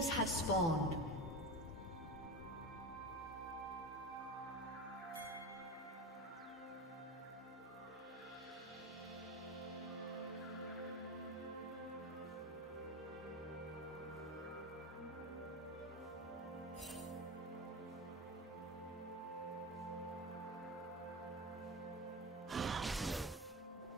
Minions have spawned.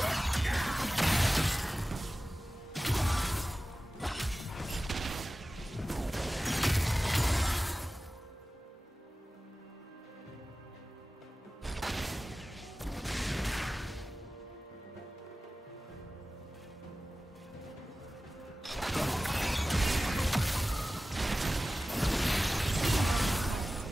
Yeah!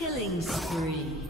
Killing spree.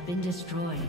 Been destroyed.